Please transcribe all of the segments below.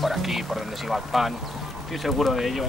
por aquí, por donde se iba el pan. Estoy seguro de ello.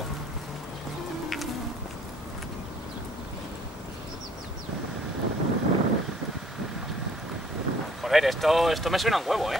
Joder, esto, esto me suena un huevo, ¿eh?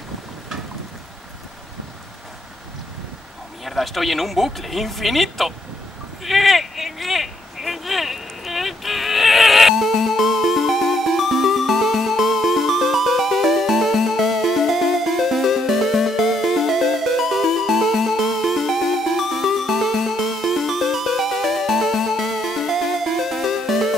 Oh, mierda, estoy en un bucle infinito. ¡Eh!